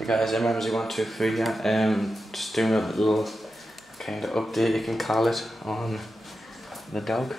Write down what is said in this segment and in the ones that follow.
Hey guys, I'm Ramsey123 yeah. Um, just doing a little kind of update, you can call it, on the dog.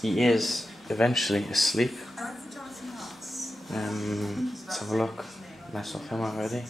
He is eventually asleep. Um, let's have a look. Mess off him already.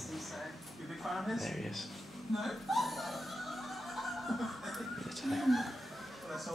There he is. Let's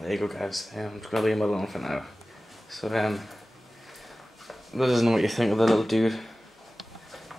There you go guys, um, I'm just gonna leave him alone for now. So um, let us know what you think of the little dude.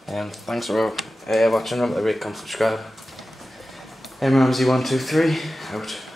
Um, thanks for uh, watching, remember to rate, comment, subscribe. I'm Ramsey123, out.